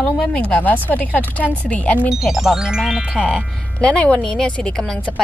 เอาลงไปเหม่งแบบว่าสวัสดีค่ะทุกท่านสิริแอดมินเพจอบอมเมียมานะคะ และในวันนี้เนี่ยสิริกำลังจะไป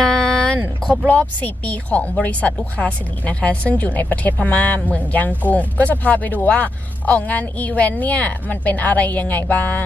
งานครบรอบ 4 ปีของบริษัทลูกค้าสิรินะคะ ซึ่งอยู่ในประเทศพม่าเมืองยางกุ้ง ก็จะพาไปดูว่าออกงานอีเวนต์เนี่ย มันเป็นอะไรยังไงบ้าง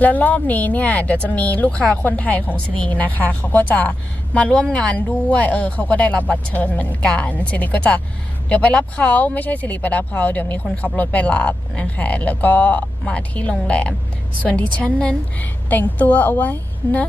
แล้วรอบนี้เนี่ย เดี๋ยวจะมีลูกค้าคนไทยของซิรินะคะ เขาก็จะมาร่วมงานด้วย เออเขาก็ได้รับบัตรเชิญเหมือนกันซิริก็จะเดี๋ยวไปรับเขาไม่ใช่ซิริไปรับเขาเดี๋ยวมีคนขับรถไปรับนะคะ แล้วก็มาที่โรงแรม ส่วนที่ฉันนั้นแต่งตัวเอาไว้นะ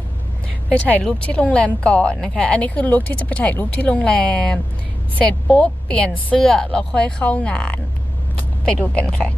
ไปถ่ายรูปที่โรงแรมก่อนนะคะ อันนี้คือลุคที่จะไปถ่ายรูปที่โรงแรม เสร็จปุ๊บเปลี่ยนเสื้อแล้วค่อยเข้างาน ไปดูกันค่ะ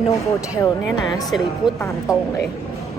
โนโ o เทลเนี่ยนะสิริพูดตามตรงเลย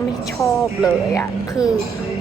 ไม่ชอบเลยอะ่ะ คือ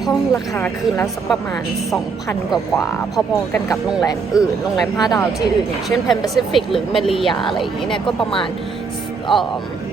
ห้องราคาคืนละสักประมาณ 2,000 กว่ากว่าพอๆกันกับโรงแรมอื่น โรงแรม5ดาวที่อื่น อย่างเช่นแพนแปซิฟิกหรือเมลียอะไรอย่างนี้เนี่ยก็ประมาณ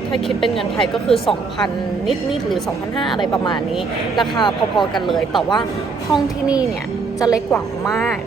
ถ้าคิดเป็นเงินไทยก็คือ 2,000 นิดๆหรือ2,500อะไรประมาณนี้ ราคาพอๆกันเลย แต่ว่าห้องที่นี่เนี่ยจะเล็กกว่ามาก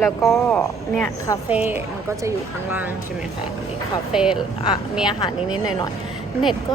แล้วก็เนี่ยคาเฟ่มันก็จะอยู่ข้างล่างใช่ไหมคะมีคาเฟ่อะมีอาหารนิดๆหน่อยๆเน็ตก็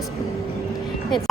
เน็ต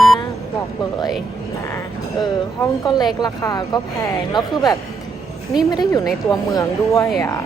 มากบอกเลยนะเออห้องก็เล็กราคาก็แพงแล้วคือแบบนี่ไม่ได้อยู่ในตัวเมืองด้วยอะ่ะ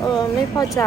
เออไม่พอใจ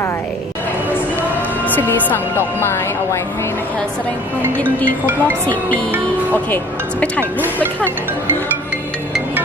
สิริสั่งดอกไม้เอาไว้ให้นะคะ แสดงความยินดีครบรอบ4ปี โอเค จะไปถ่ายรูปเลยค่ะ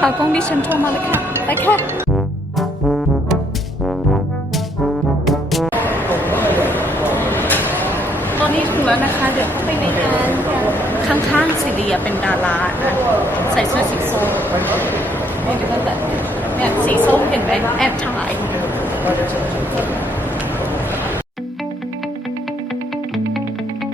ตากล้องดิฉันโทรมาเลยค่ะไปค่ะ ไปในงานกันข้างๆสิริอะเป็นดารานะใส่เสื้อสีส้มนี่ดูตั้งแต่เนี่ยสีส้มเห็นไหมแอบถ่าย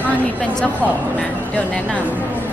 ข้างนี้เป็นเจ้าของนะ เดี๋ยวแนะนำ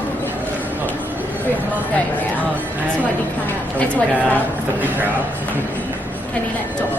ใหญ่เนี่ยสวัสดีค่ะเอ้ยสวัสดีครับ สวัสดีครับแค่นี้แหละจบ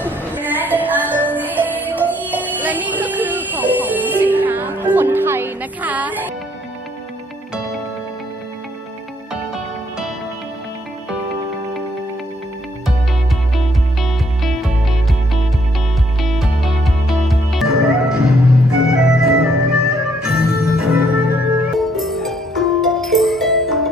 และนี่ก็คือของของสินค้าคนไทยนะคะ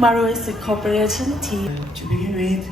Marois Corporation team. To begin with,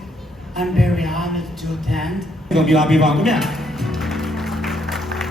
I'm very honored to attend ก็มีลาบีบางก็เนี่ย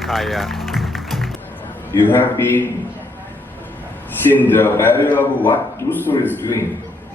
ใครอะ You have been seen the value of what Lusso is doing.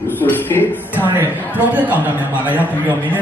Lusso speaks ใช่เพราะเพื่อนเก่าดำเนี่ยมาระยะถึงยมนี้ให้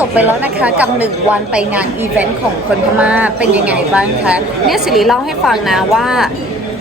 จบไปแล้วนะคะกับหนึ่งวันไปงานอีเวนต์ของคนพม่าเป็นยังไงบ้างคะเนี่ยสิริเล่าให้ฟังนะว่า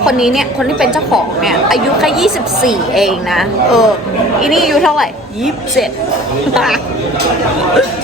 คนนี้เนี่ยคนที่เป็นเจ้าของเนี่ยอายุแค่24 เองนะ เอออีนี่อายุเท่าไหร่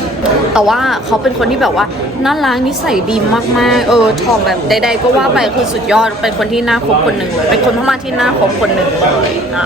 27 แต่ว่าเขาเป็นคนที่แบบว่าน่ารักนิสัยดีมากๆ เออทองแบบใดๆก็ว่าไปคือสุดยอดเป็นคนที่น่าคบคนหนึ่งเลยเป็นคนพม่าที่น่าคบคนหนึ่งเลยนะ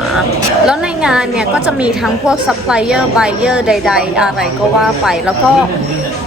แล้วในงานเนี่ยก็จะมีทั้งพวกซัพพลายเออร์บเออร์ใด ๆ อะไรก็ว่าไปแล้วก็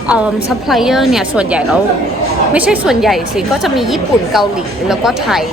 เอ่อซัพพลายเออร์เนี่ยส่วนใหญ่แล้วไม่ใช่ส่วนใหญ่สิก็จะมีญี่ปุ่นเกาหลีแล้วก็ไทย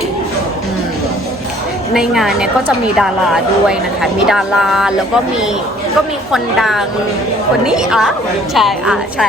ในงานเนี่ยก็จะมีดาราด้วยนะคะ มีดาราแล้วก็มีก็มีคนดังคนนี้อะใช่อะใช่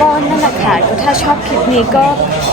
ก็นั่นแหละค่ะก็ถ้าชอบคลิปนี้ก็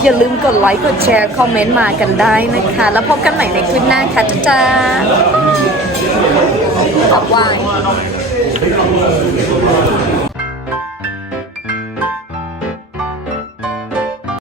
อย่าลืมกดไลค์กดแชร์คอมเมนต์มากันได้นะคะ แล้วพบกันใหม่ในคลิปหน้าค่ะจ้า